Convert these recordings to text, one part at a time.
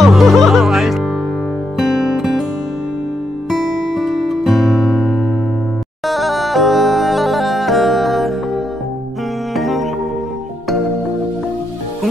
Kung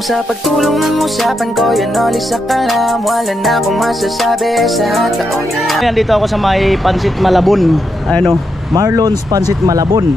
sa pagtulong ng usapan ko yan oli sa kalam Wala na akong masasabi sa taon na yan Ayan, dito ako sa may Pansit Malabon. Ano, Marlon's Pansit Malabon.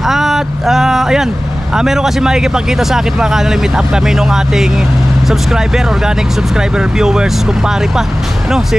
At ah, ayan, ah, meron kasi makikipagkita sa akin mga kanal, meet up kami nung ating subscriber, organic subscriber viewers, kumpare pa. Ano, si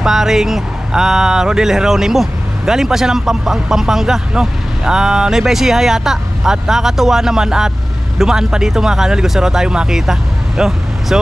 paring ah, Rodel Jeronimo. Galing pa siya ng Pampang- Pampanga, no? Ah, Nueva Ecija yata. At nakakatuwa naman at dumaan pa dito mga kanal, gusto raw tayo makita. No? So,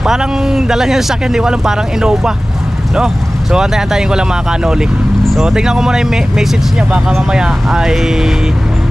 parang dala niya sa akin, di ko alam, parang Innova. No? So, antay-antayin ko lang mga kanoli. So, tingnan ko muna yung me- message niya, baka mamaya ay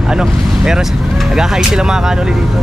ano, pero nag-hi sila mga kanoli dito.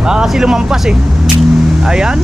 Baka kasi lumampas eh. Ayan.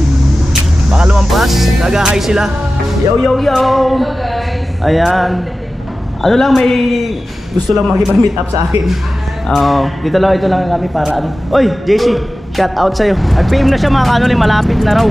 Baka lumampas, nag-hi sila. Yo yo yo. Ayan. Ano lang may gusto lang makipag-meet up sa akin. Oo, dito lang ito lang kami para ano. Oy, JC, shout out sa iyo. Nag-PM na siya mga kanoli, malapit na raw.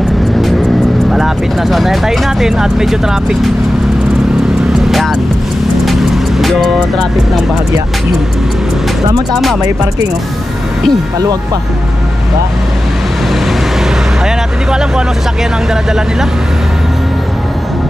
Malapit na. So, tayo natin at medyo traffic. Yan. Medyo traffic ng bahagya. Tamang tama, may parking oh. Maluwag pa. Diba? Ayan natin, hindi ko alam kung anong sasakyan ang daladala nila.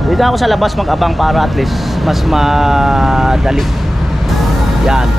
Dito ako sa labas mag-abang para at least mas madali. Yan.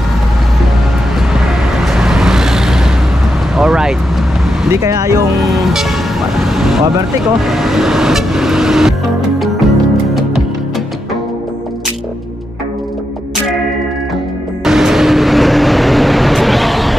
Alright. Hindi kaya yung overtake oh.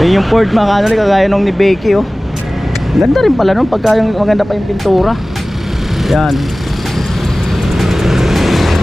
Yun yung Ford mga kanali kagaya nung ni Becky oh. Ganda rin pala nung pagka yung maganda pa yung pintura. Yan.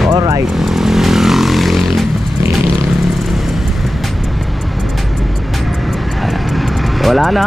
Alright. Wala na.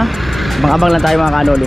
Abang-abang lang tayo mga kanoli.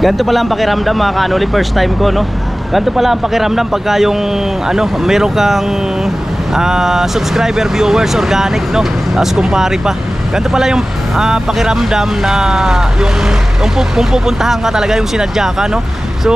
Ganito pala ang pakiramdam mga kanoli. First time ko no. Ganito pala ang pakiramdam pagka yung ano, meron kang ah, subscriber, viewers, organic no. Tapos kumpare pa. Ganito pala yung ah, pakiramdam na yung kung, kung pupuntahan ka talaga yung sinadya ka no. So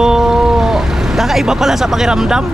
kakaiba pala sa pakiramdam.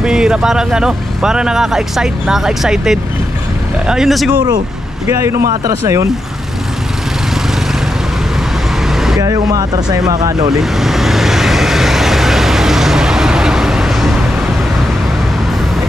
Bihira parang ano, parang nakaka-excite, nakaka-excited. Ayun na siguro. Kaya yung umaatras na yun. Kaya yung umaatras na yung mga kanoli.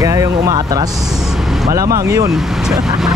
Kaya yung umaatras, malamang yun.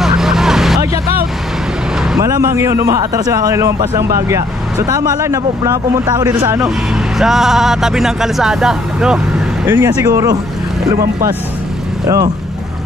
Ay, shout out! Malamang yun, umaatras yung kanila lumampas ng bagya. So tama lang, napu napumunta ako dito sa ano, sa tabi ng kalsada. No? Yun nga siguro, lumampas. No?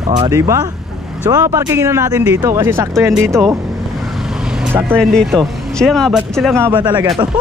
O, di ba? So, ah, parkingin na natin dito kasi sakto yan dito. oh. Sakto yan dito. Sila nga ba, sila nga ba talaga to?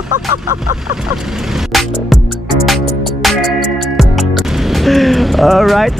Alright.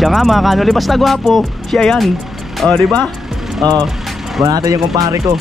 Siya nga mga kanuli, basta gwapo. Siya yan. Oh, di ba? Oh, ba natin yung kumpare ko.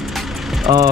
Oh.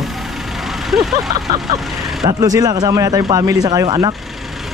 Tatlo sila kasama yata yung family sa kayong anak.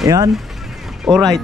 Yan. Alright.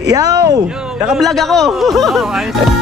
Yo! Naka-vlog ako! Oo, ayos.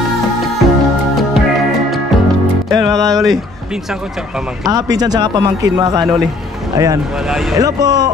Yan mga kanuli. Pinsan ko tsaka pamangkin. Ah, pinsan sa pamangkin mga kanoli. Ayan. Wala yun. Hello po.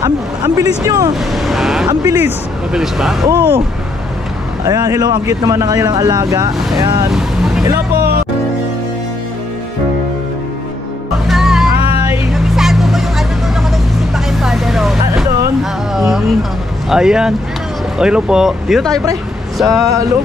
Ang, ang bilis nyo. Ha? Ang bilis. Mabilis ba? Oo. Ayan, hello. Ang cute naman ng kanilang alaga. Ayan. Hello po. Hi. Kabisado ko yung ano doon ako nagsisimba kay Father oh. Ano doon? Oo. Mm. Ayan. Oh, hello po. Dito tayo pre. Sa loob.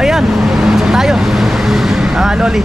Ayan. Tayo. Ah, Loli.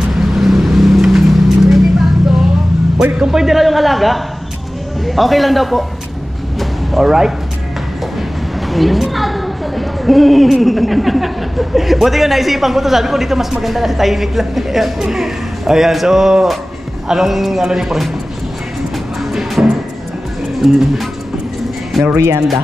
Pwede ba ako? Uy, kung pwede na yung alaga, okay lang daw po. Alright. Mo talaga. Buti nga naisipan ko to, sabi ko dito mas maganda kasi tahimik lang. Ayan. So anong ano ni pre? Mm. Merienda.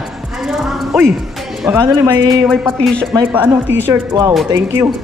Uy, makano ni may may pa t-shirt, may pa ano t-shirt. Wow, thank you.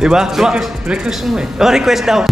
'Di ba? So, Request, request mo eh. oh, request daw.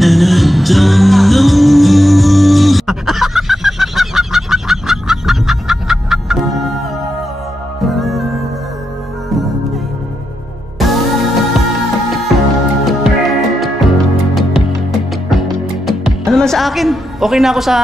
Okay na ako sa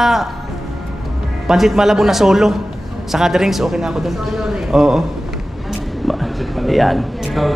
Pansit Malabon na solo. Saka drinks, okay na ako dun. Oo. Ayan. Ano?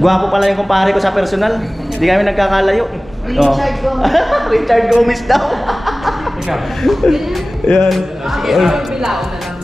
Gwapo pala yung kumpare ko sa personal. Hindi kami nagkakalayo. Richard Gomez. Richard Gomez daw. Ayan. Sige, Bilao na lang.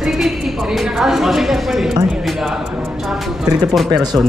350 po. Oh, sige, pwede. Ay. Bila. 3 to 4 person.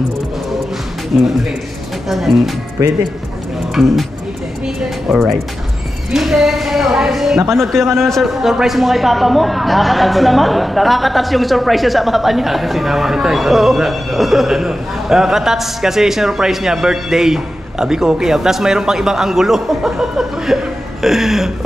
Mm. Ito na. Mm. Pwede. Mm. Alright. Napanood ko yung ano sur- surprise mo kay papa mo. Nakakatats naman. Nakakatats yung surprise niya sa papa niya. Kasi sinama kita. Ikaw Oo. vlog. Ano? Nakakatats kasi surprise niya birthday. Sabi ko okay. Tapos mayroon pang ibang anggulo.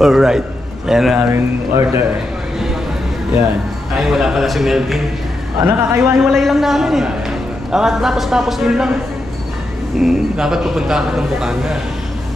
Alright. Yan ang aming order. Yan. Ay, wala pala si Melvin. Ah, nakakaiwa-hiwalay lang namin eh. Ah, tapos tapos yun lang. Mm. Dapat pupunta ako ng Bukana.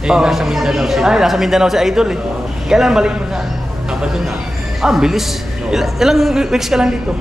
Eh, Oo. nasa Mindanao sila. Ay, nasa Mindanao si Idol eh. Kailan balik mo sa... Sabado na. Ah, ang bilis. Il- ilang weeks ka lang dito?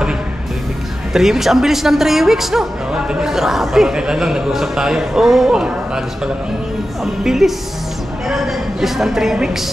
Three. Three weeks. 3 weeks? Ang bilis ng 3 weeks, no? Oo, bilis. Grabe. Parang kailan lang, nag-usap tayo. Oo. Palis pa lang. Ang bilis. Bilis ng 3 weeks.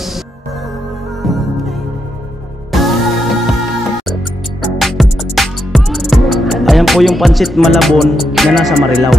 Ayan po yung pansit malabon na nasa Marilao.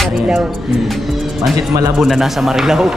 Marilaw. Pansit malabon na nasa Marilao.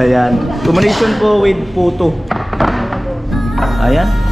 Ayan. Combination po with puto. Ayan.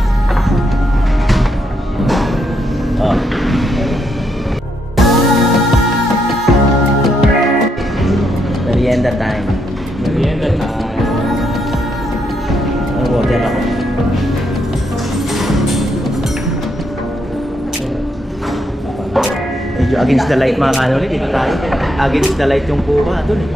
Medyo against the light mga kanoli, dito tayo. Against the light yung kuha doon eh.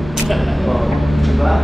Oh. Diba?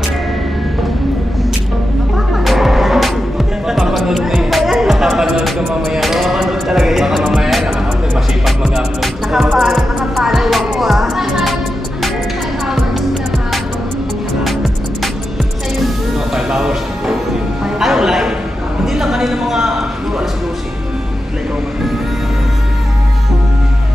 Mapapanood na yun. Mapapanood ka mamaya. Mapapanood talaga yan.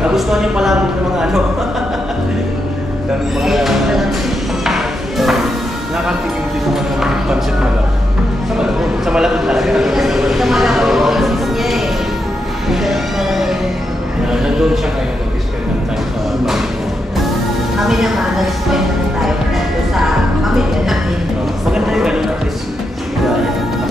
Nagustuhan yung palabog ng mga ano. Dami mga... Nakatikim din naman ng pancit na lang. Sa malabog. Sa malabog talaga. Sa malaki yung misis niya eh. Uh, nandun siya ngayon nag-spend ng time sa Bangkok. Kami naman, nag-spend ng time dito sa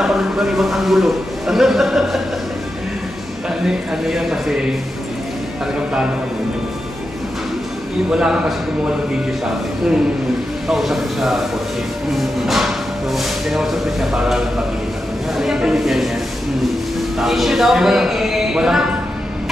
napanood ko ng ibang anggulo. Ano, ano yan kasi talagang plano ko yun. Yung- yung wala kang kasi kumuha ng video sa akin. Hmm. Kausap ko sa kotse. Hmm. So, tinausap ko siya para lang pag-iinan ko niya. Ganyan niya. Hmm. Tapos, Issue daw eh, ba walang, eh, walang,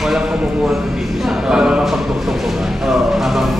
walang kumukuha ng video sa akin Oo. para mapagtuktong ko ba Oo. habang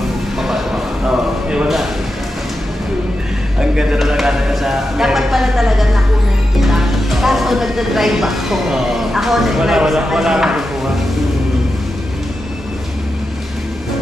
ako. Oo. Ako Wala, nag-drive wala, sa wala kanya. kang kukuha. Hmm.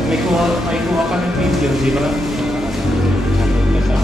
May kuha, may kuha ka ng video, di ba? Nandun ka sa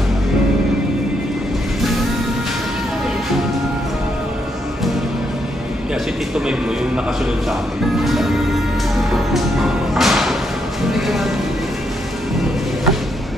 si Tito Med mo, yung nakasunod sa akin.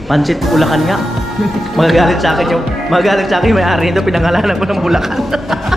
Pansit Bulacan nga. Magagalit sa akin yung magagalit sa akin yung may-ari nito pinangalanan ko ng Bulacan.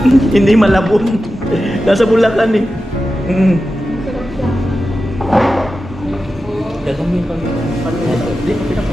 Hindi malabon. Nasa Bulacan eh. Mm. Gagawin pa yun. Hindi, pinapa.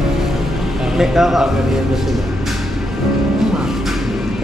May kaka...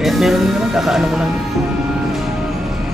Eh, meron naman kakaano ko lang.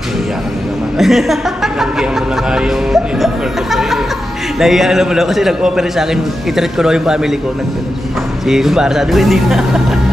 Nahiya ka na naman. Tinanggihan mo na nga yung in-offer ko sa'yo. eh. Nahiya naman ako kasi nag-offer sa akin, itreat ko daw yung family ko. Nag si kumpara sabi ko, hindi na.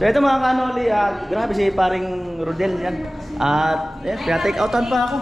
So ito mga kanoli, ah, grabe si paring Rodel yan. At eh, pinatake outan pa ako.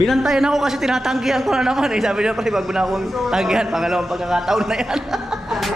Binantayan ako kasi tinatanggihan ko na naman eh. Sabi niya wag mo na akong tanggihan. Pangalawang pagkakataon na yan.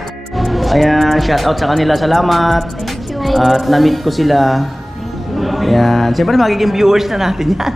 Ayan, shout out sa kanila. Salamat. Thank you. At na-meet ko sila. Ayan. Siyempre magiging viewers na natin yan.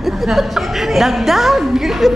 Dagdag!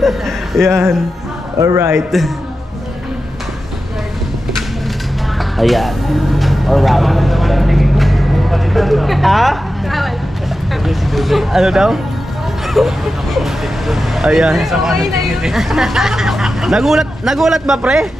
Ayan. Alright. Ayan. Alright. Ha? Ano daw? Ayan. Nagulat, nagulat ba pre?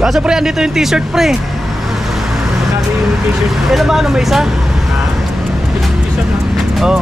Kaso pre, andito yung t-shirt pre. Magkano yung t-shirt? Kailan ba ano may isa? Ha? Isa na. Oo.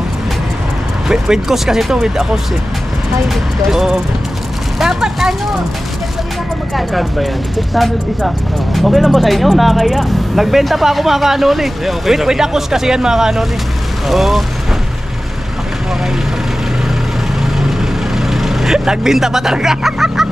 With, with cost kasi to, with a cost eh. Ay, with God. Oo. Dapat ano, ako magkano. Magkano ba yan? 600 isa. Okay lang ba sa inyo? Nakakaya. Nagbenta pa ako mga kanoli. Hindi, okay with, lang with a yun. cost kasi yan mga kanoli. Oo. Nagbenta pa talaga.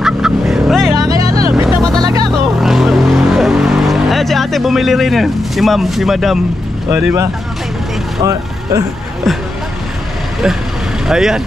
Pre, nakakaya na. Nagbenta pa talaga ako. Ayun si ate bumili rin eh. Si ma'am, si madam. O, di ba? O, Ayan.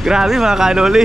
Grabe mga kanoli.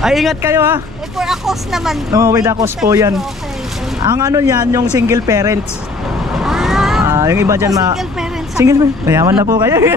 Ay, ingat kayo ha. Eh, for a cost naman. Oo, with a cost po yan. Okay. Ang ano yan, yung single parents. Ah, Ah, yung iba dyan ma... single parents. Single parents. Mayaman na po kayo.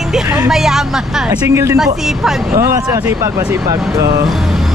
Hindi ako mayaman. Ay, single din po. Masipag. Oo, oh, mas masipag, masipag. Oo.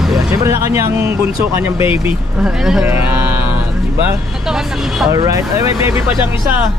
Yeah. Siyempre sa kanyang bunso, kanyang baby. Ayan. Diba? Masipag. Alright. Ay, may baby pa siyang isa.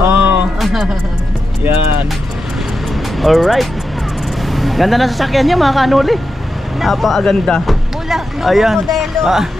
Oo. Yan. Alright. Ganda na sasakyan niya mga kanuli. Napakaganda. Mula, nung Ayan. modelo. Ah.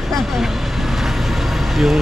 Yung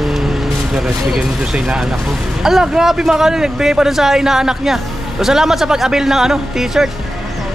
the rest bigyan doon sa inaanak ko. Ala, grabe mga kanuli. Nagbigay pa dun sa inaanak niya. So, salamat sa pag-avail ng ano, t-shirt.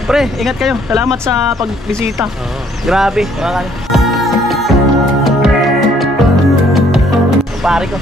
Pre, ingat kayo. Salamat sa pagbisita. Oo. Grabe, mga kanuli. Pare ko.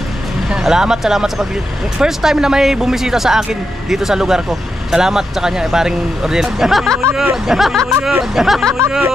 Salamat, salamat sa pagbisita. First time na may bumisita sa akin dito sa lugar ko. Salamat sa kanya, eh, paring Ordel.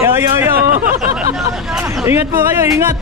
yo, yo, yo. ingat po kayo, ingat.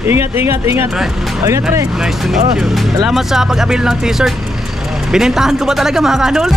Ingat, ingat, ingat. Oh, ingat pre. Nice to meet Oh, you. Salamat sa pag-avail ng t-shirt. Binintahan ko ba talaga mga kanol?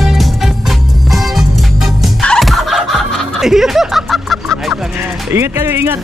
Ingat kayo, ingat.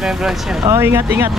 Oh, ingat, ingat.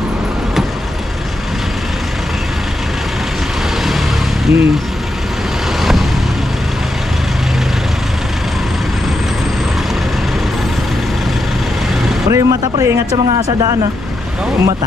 Hmm. Pre, yung mata pre, ingat sa mga sa daan ah. Yung mata.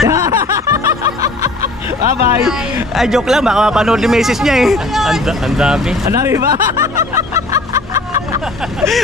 ah, bye. Ay, joke lang, baka mapanood yung message niya eh. Ang ang dami. Ang dami ba?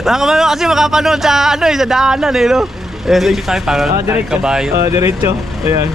baka mga kasi makapanood sa ano eh, sa daanan eh, no? Eh, Diretso tayo para Ah, diretso. kabayo. Oh, diretso. Ayan.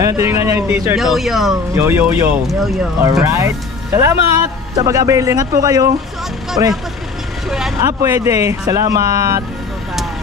Ayan, tinignan niya yung t-shirt. oh. Yo-yo. Yo, yo, yo. Yo-yo. Alright. Salamat sa pag-avail. Ingat po kayo. Suot ko Pre. tapos picture. Ah, pwede. Salamat.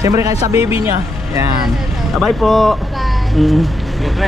Siyempre kahit sa baby niya. Yan. Bye po. Bye. Mm.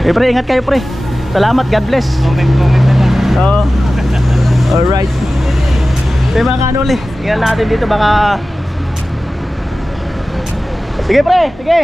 Eh, pre, ingat kayo, pre. Salamat. God bless. comment, comment na lang. Oo. Alright. Yung mga kanuli, tingnan natin dito baka... Sige pre, sige.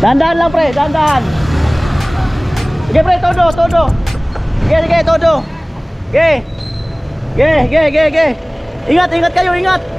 Dahan-dahan lang pre, dahan-dahan. Sige pre, todo, todo. Sige, sige, todo. Ge. Ge, ge, ge, ge. Ingat, ingat kayo, ingat.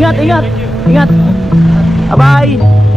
Ingat, ingat. Ingat. Bye-bye.